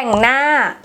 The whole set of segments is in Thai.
แต่งหน้า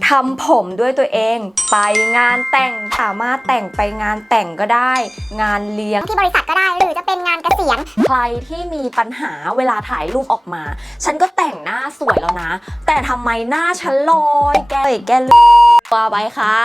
ทำผมด้วยตัวเอง ไปงานแต่งสามารถแต่งไปงานแต่งก็ได้ งานเลี้ยงที่บริษัทก็ได้ หรือจะเป็นงานเกษียณใครที่มีปัญหาเวลาถ่ายรูปออกมา ฉันก็แต่งหน้าสวยแล้วนะ แต่ทำไมหน้าฉันลอยแกเอ้ยแกลืมตัวไปค่ะ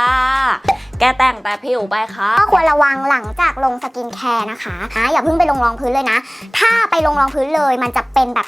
แกแต่งแต่ผิวไปค่ะก็ควรระวังหลังจากลงสกินแคร์นะคะอะอย่าเพิ่งไปลงรองพื้นเลยนะ ถ้าไปลงรองพื้นเลยมันจะเป็นแบบ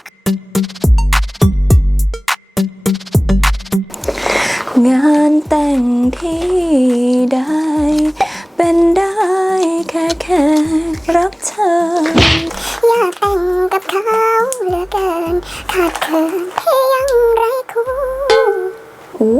งานแต่งที่ได้เป็นได้แค่แค่รับเชิญอยากแต่งกับเขาเหลือเกิน ขาดเคินที่ยังไรคู่อู้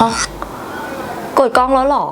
อ๋อกดกล้องแล้วหรอ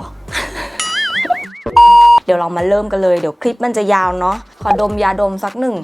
เดี๋ยวเรามาเริ่มกันเลย เดี๋ยวคลิปมันจะยาวเนาะ ขอดมยาดมสักหนึ่ง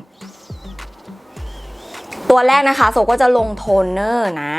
ตัวแรกนะคะโซก็จะลงโทนเนอร์นะ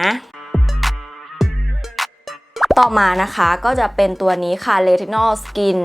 ต่อมานะคะก็จะเป็นตัวนี้ค่ะ Retinol Skin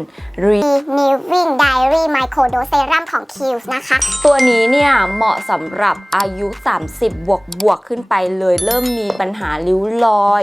Re มี Living Diary Micro Dose Serum ของ Kiehl's นะคะ ตัวนี้เนี่ยเหมาะสำหรับอายุ 30 บวกบวกขึ้นไปเลยเริ่มมีปัญหาริ้วรอย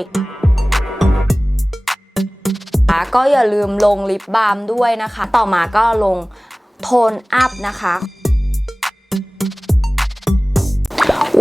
ก็อย่าลืมลงลิปบาล์มด้วยนะคะ ต่อมาก็ลงโทนอัพนะคะ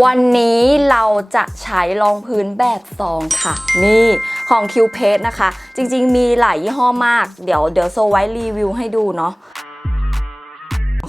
วันนี้เราจะใช้รองพื้นแบบซองค่ะ นี่ของ Q p a s นะคะ จริงๆ มีหลายยี่ห้อมาก เดี๋ยวเดี๋ยวโซไว้รีวิวให้ดูเนาะ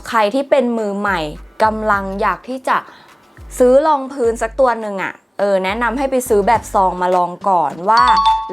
ใครที่เป็นมือใหม่กำลังอยากที่จะซื้อรองพื้นสักตัวหนึ่งอะ่ะเออแนะนำให้ไปซื้อแบบซองมาลองก่อนว่า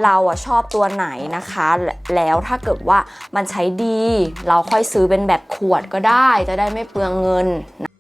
เราอะชอบตัวไหนนะคะ แล้วถ้าเกิดว่ามันใช้ดี เราค่อยซื้อเป็นแบบขวดก็ได้ จะได้ไม่เปลืองเงินนะ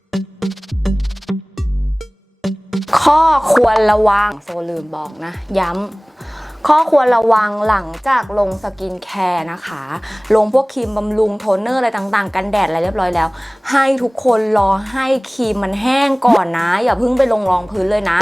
ข้อควรระวังโซลืมบอกนะ ย้ำ ข้อควรระวังหลังจากลงสกินแคร์นะคะ ลงพวกครีมบำรุงโทนเนอร์อะไรต่างๆ กันแดดอะไรเรียบร้อยแล้ว ให้ทุกคนรอให้ครีมมันแห้งก่อนนะ อย่าเพิ่งไปลงรองพื้นเลยนะ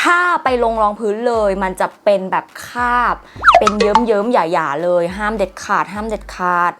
ถ้าไปลงรองพื้นเลยมันจะเป็นแบบคาบ เป็นเยิ้มๆหย่าๆเลย ห้ามเด็ดขาด ห้ามเด็ดขาด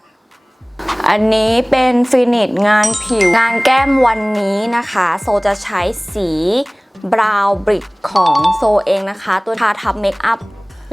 อันนี้เป็นฟินิชงานผิว งานแก้มวันนี้นะคะ โซจะใช้สี บราวน์บริกของโซเองนะคะ ตัวทาทับเมคอัพ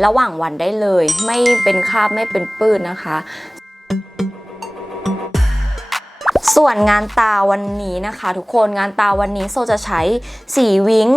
ระหว่างวันได้เลย ไม่เป็นคราบไม่เป็นปื้นนะคะ ส่วนงานตาวันนี้นะคะ ทุกคนงานตาวันนี้โซจะใช้สีวิง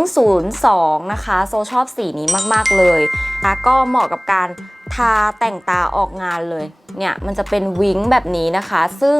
02 นะคะ โซชอบสีนี้มากๆเลยแล้วก็เหมาะกับการทาแต่งตาออกงานเลย เนี่ยมันจะเป็นวิงแบบนี้นะคะ ซึ่ง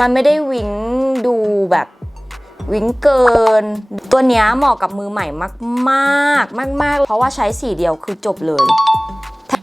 มันไม่ได้วิงดูแบบ วิงเกิน ตัวนี้เหมาะกับมือใหม่มากๆ มาก ๆ เพราะว่าใช้สีเดียวคือจบเลย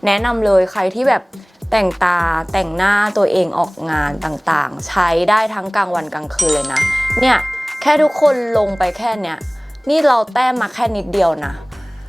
แนะนำเลยใครที่แบบแต่งตาแต่งหน้าตัวเองออกงานต่างๆ ใช้ได้ทั้งกลางวันกลางคืนเลยนะ เนี่ยแค่ทุกคนลงไปแค่เนี้ยนี่เราแต้มมาแค่นิดเดียวนะ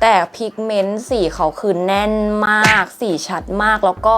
แต่พิกเมนต์สีเขาคือแน่นมาก สีชัดมากแล้วก็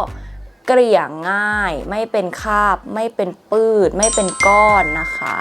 เกลี่ยง่าย ไม่เป็นคราบ ไม่เป็นปื้ดไม่เป็นก้อนนะคะ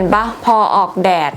ห็นปะพอออกแดด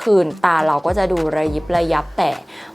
คืนตาเราก็จะดูระยิบระยับแต่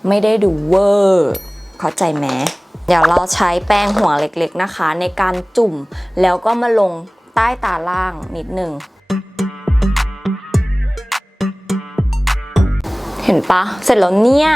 ไม่ได้ดูเวอร์เข้าใจไหมเดี๋ยวเราใช้แป้งหัวเล็กๆนะคะ ในการจุ่มแล้วก็มาลงใต้ตาล่างนิดนึงเห็นปะเสร็จแล้วเนี่ย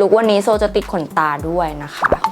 ลุกวันนี้โซจะติดขนตาด้วยนะคะ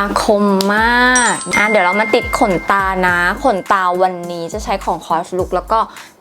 าคมมากอะเดี๋ยวเรามาติดขนตานะ ขนตาวันนี้จะใช้ของคอสลุกแล้วก็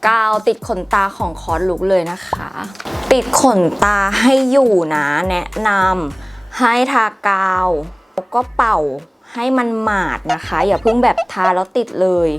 กาวติดขนตาของคอสลุกเลยนะคะ ติดขนตาให้อยู่นะ แนะนำให้ทากาวแล้วก็เป่าให้มันหมาดนะคะ อย่าเพิ่งแบบทาแล้วติดเลย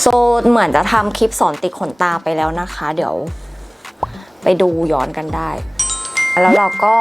โซเหมือนจะทำคลิปสอนติดขนตาไปแล้วนะคะ เดี๋ยว ไปดูย้อนกันได้ แล้วเราก็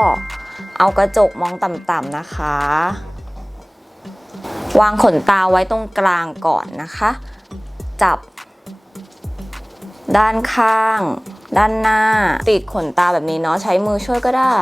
เอากระจกมองต่ำๆนะคะ วางขนตาไว้ตรงกลางก่อนนะคะ จับ ด้านข้าง ด้านหน้า ติดขนตาแบบนี้เนาะใช้มือช่วยก็ได้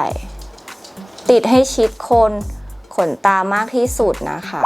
ติดให้ชิดโคนขนตามากที่สุดนะคะ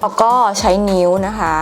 แล้วก็ใช้นิ้วนะคะ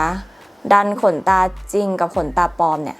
ดันขนตาจริงกับขนตาปลอมเนี่ย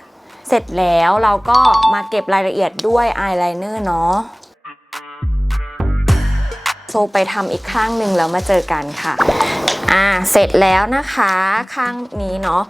เสร็จแล้วเราก็มาเก็บรายละเอียดด้วยอายไลเนอร์เนาะ โซไปทำอีกข้างหนึ่งแล้วมาเจอกันค่ะอ่าเสร็จแล้วนะคะข้างนี้เนาะ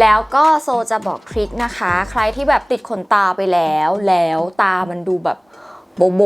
แล้วก็โซจะบอกทริคนะคะ ใครที่แบบติดขนตาไปแล้ว แล้วตามันดูแบบโบโบ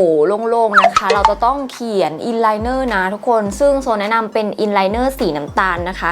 โล่งๆนะคะ เราจะต้องเขียนอินไลเนอร์นะทุกคนซึ่งโซแนะนำเป็นอินไลเนอร์สีน้ำตาลนะคะ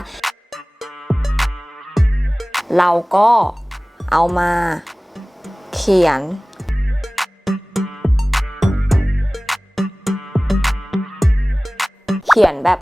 เราก็เอามาเขียน ขียนแบบ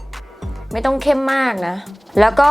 ไม่ต้องเข้มมากนะ แล้วก็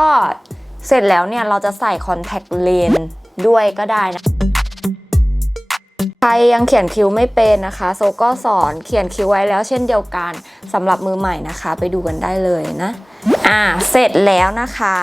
เสร็จแล้วเนี่ยเราจะใส่คอนแทคเลนส์ด้วยก็ได้นะ ใครยังเขียนคิ้วไม่เป็นนะคะ โซก็สอนเขียนคิ้วไว้แล้วเช่นเดียวกันสำหรับมือใหม่นะคะ ไปดูกันได้เลยนะอ่าเสร็จแล้วนะคะ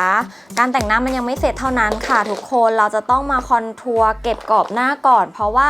การแต่งหน้ามันยังไม่เสร็จเท่านั้นค่ะทุกคนเราจะต้องมาคอนทัวร์เก็บกรอบหน้าก่อน เพราะว่า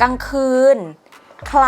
กลางคืนใคร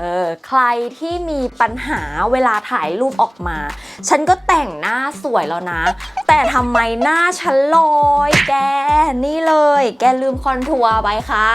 เออใครที่มีปัญหาเวลาถ่ายรูปออกมา ฉันก็แต่งหน้าสวยแล้วนะ แต่ทำไมหน้าฉันลอยแกนี่เลย แกลืมคอนทัวร์ไปค่ะ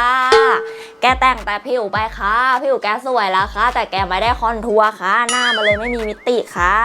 แกแต่งแต่ผิวไปค่ะผิวแกสวยแล้วค่ะ แต่แกไม่ได้คอนทัวร์ค่ะ หน้ามันเลยไม่มีมิติค่ะ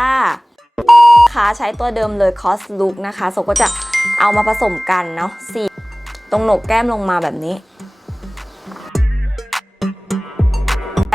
คะใช้ตัวเดิมเลย Cos Look นะคะโซก็จะเอามาผสมกันเนาะสีตรงโหนกแก้มลงมาแบบนี้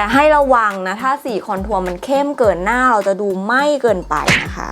แต่ให้ระวังนะถ้าสีคอนทัวร์มันเข้มเกินหน้าเราจะดูไหม้เกินไปนะคะ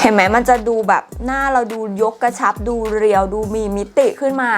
เห็นไหมมันจะดูแบบหน้าเราดูยกกระชับดูเรียวดูมีมิติขึ้นมา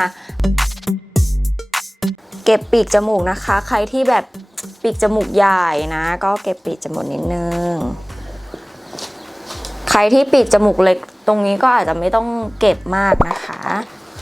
เก็บปีกจมูกนะคะ ใครที่แบบปีกจมูกใหญ่นะ ก็เก็บปีกจมูกนิดนึงใครที่ปีกจมูกเล็กตรงนี้ก็อาจจะไม่ต้องเก็บมากนะคะ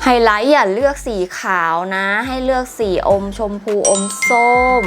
ไฮไลท์อย่าเลือกสีขาวนะ ให้เลือกสีอมชมพูอมส้ม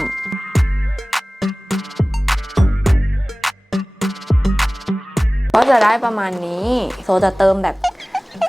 ก็จะได้ประมาณนี้ โซจะเติมแบบ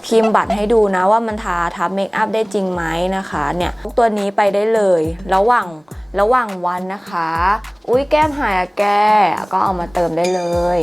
ครีมบัตรให้ดูนะว่ามันทาทับเมคอัพได้จริงไหมนะคะ เนี่ยตัวนี้ไปได้เลย ระหว่างระหว่างวันนะคะ อุ้ยแก้มหายอะแกก็เอามาเติมได้เลย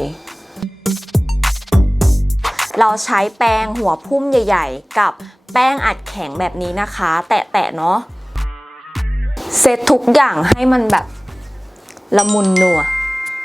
เราใช้แป้งหัวพุ่มใหญ่ ๆ กับ แป้งอัดแข็งแบบนี้นะคะ แตะๆเนาะเซตทุกอย่างให้มันแบบละมุนนัว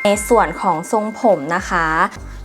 ในส่วนของทรงผมนะคะ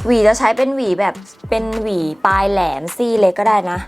หวีจะใช้เป็นหวีแบบเป็นหวีปลายแหลมซี่เล็กก็ได้นะ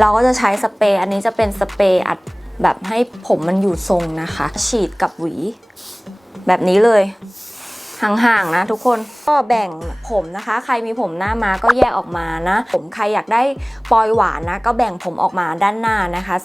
เราก็จะใช้สเปรย์อันนี้จะเป็นสเปรย์อัดแบบให้ผมมันอยู่ทรงนะคะ ฉีดกับหวี แบบนี้เลย ห่างๆนะทุกคนก็แบ่งผมนะคะ ใครมีผมหน้ามาก็แยกออกมานะ ผมใครอยากได้ปลอยหวานนะ ก็แบ่งผมออกมาด้านหน้านะคะ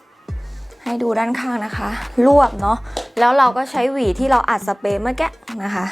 ให้ดูด้านข้างนะคะ รวบเนาะแล้วเราก็ใช้หวีที่เราอัดสเปรย์เมื่อกี้นะคะ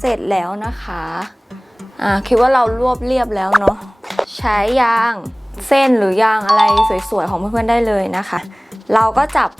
เสร็จแล้วนะคะอ่าคิดว่าเรารวบเรียบแล้วเนาะใช้ยางเส้นหรือยางอะไรสวยๆของเพื่อนๆได้เลยนะคะ เราก็จับ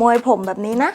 มวยผมแบบนี้นะ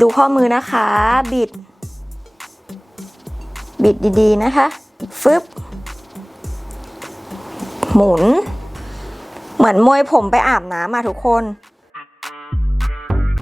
ดูข้อมือนะคะ บิด บิดดีๆนะคะ ฟึบ หมุน เหมือนมวยผมไปอาบน้ำมาทุกคน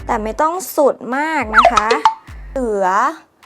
แต่ไม่ต้องสุดมากนะคะเหลือ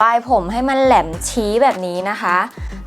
ปลายผมให้มันแหลมชี้แบบนี้นะคะ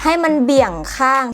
ให้มันเบี่ยงข้าง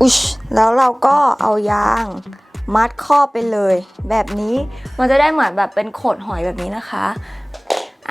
อุชแล้วเราก็เอายางมัดข้อไปเลย แบบนี้มันจะได้เหมือนแบบเป็นขดหอยแบบนี้นะคะ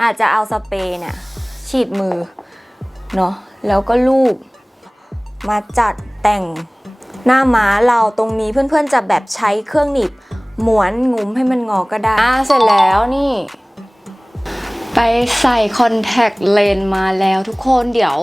อาจจะเอาสเปรย์เนี่ยฉีดมือเนาะแล้วก็ลูบมาจัดแต่งหน้าม้าเราตรงนี้เพื่อนๆจะแบบใช้เครื่องหนีบหมวนงุ้มให้มันงอก็ได้ อ่าเสร็จแล้วนี่ ไปใส่คอนแทคเลนส์มาแล้วทุกคนเดี๋ยว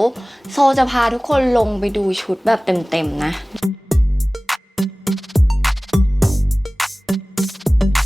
โซจะพาทุกคนลงไปดูชุดแบบเต็มๆนะ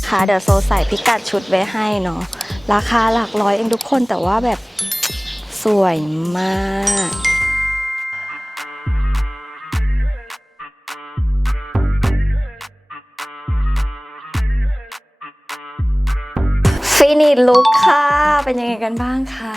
ค่ะเดี๋ยวโซใส่พิกัดชุดไว้ให้เนาะ ราคาหลักร้อยเองทุกคนแต่ว่าแบบสวยมากฟินิชลุคค่ะ เป็นยังไงกันบ้างคะ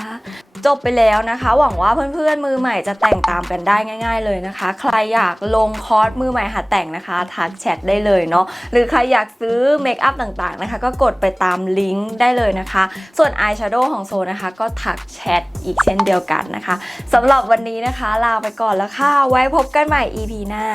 จบไปแล้วนะคะ หวังว่าเพื่อนๆมือใหม่จะแต่งตามกันได้ง่าย ๆเลยนะคะ ใครอยากลงคอร์สมือใหม่หัดแต่งนะคะทักแชทได้เลยเนาะหรือใครอยากซื้อเมคอัพต่างๆนะคะ ก็กดไปตามลิงก์ได้เลยนะคะ ส่วนอายแชโดว์ของโซนะคะ ก็ทักแชทอีกเช่นเดียวกันนะคะสำหรับวันนี้นะคะลาไปก่อนแล้วค่ะ ไว้พบกันใหม่ EP หน้า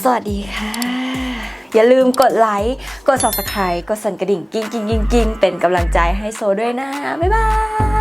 สวัสดีค่ะ อย่าลืมกดไลค์กด subscribe กดสั่นกระดิ่งกิ้งกิ้งกิ้งกิ้งเป็นกำลังใจให้โซด้วยนะ บ๊ายบาย